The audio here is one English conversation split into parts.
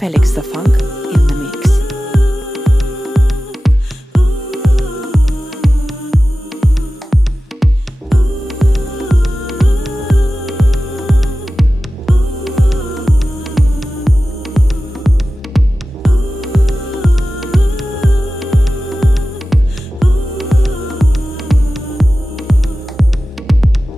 Felix Da Funk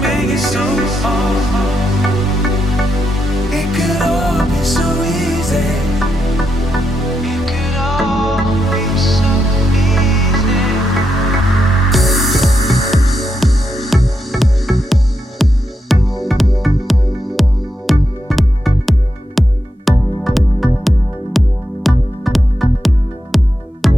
make it so hard.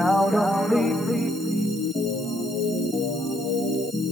Down on me.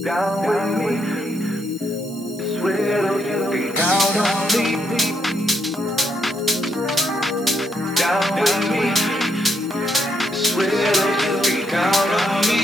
Down with me. I swear to you can count on me. Down with me. I swear to you can count on me.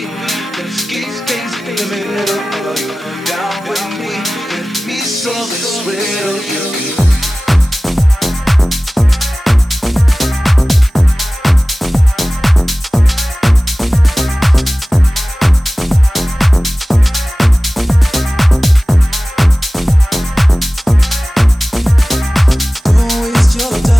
Let's get things in the middle of you. Down with me. Let me solve this riddle you can.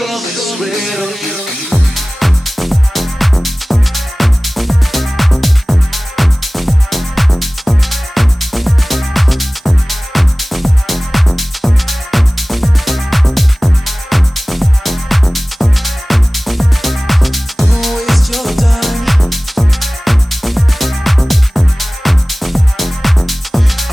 all this weight on you.